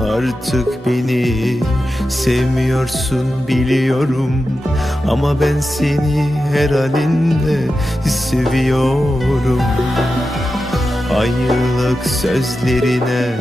artık beni Sevmiyorsun biliyorum. Ama ben seni her halinde seviyorum. Ayrılık sözlerine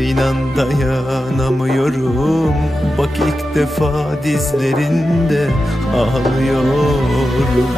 inan dayanamıyorum. Bak ilk defa dizlerinde ağlıyorum.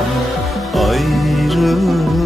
Ayrılmam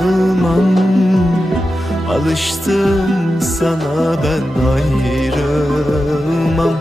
Alıştım sana ben ayrılmam.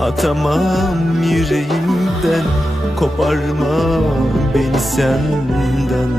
Atamam yüreğimden Koparma beni senden.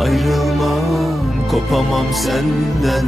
Ayrılmam, kopamam senden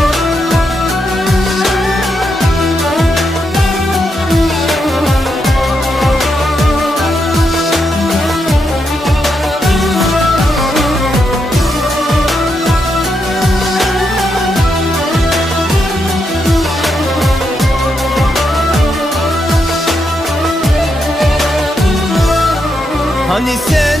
Hani sen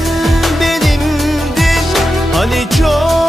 benimdin Hani çok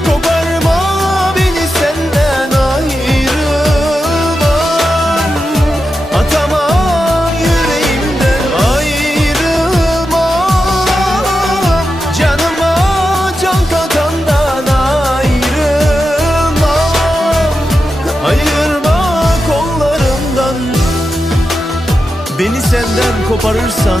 senden koparırsan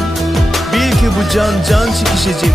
Bil ki bu can can çekişecek.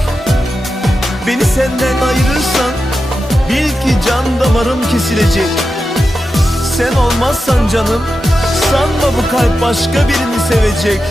Beni senden ayırırsan Bil ki can damarım kesilecek. Sen olmazsan canım Sanma bu kalp başka birini sevecek.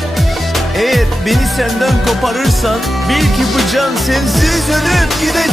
Eğer beni senden koparırsan Bil ki bu can sensiz ölüp gidecek